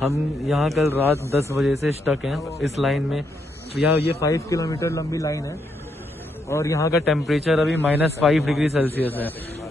हम यहाँ कल रात 10 बजे से स्टक हैं इस लाइन में। यहाँ ये 5 किलोमीटर लंबी लाइन है और यहाँ का टेम्परेचर अभी माइनस फाइव डिग्री सेल्सियस है।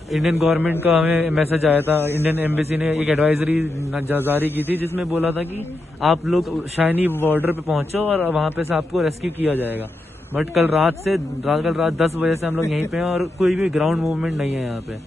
इंडियन गवर्नमेंट का हमें मैसेज आया था इंडियन एम्बेसी ने एक एडवाइजरी जारी की थी, जिसमें बोला था कि आप लोग शाइनी बॉर्डर पे पहुंचो और वहाँ पे से आपको रेस्क्यू किया जाएगा। बट कल रात से रात कल रात दस बजे से हम लोग यहीं पे हैं और कोई भी ग्राउंड मूवमेंट नहीं है यहाँ पे।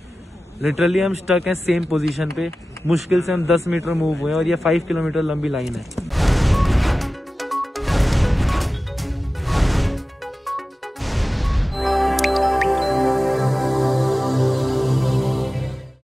लिटरली हम स्टक हैं सेम पोजीशन पे। मुश्किल से हम दस मीटर मूव हुए हैं और ये 5 किलोमीटर लंबी लाइन है।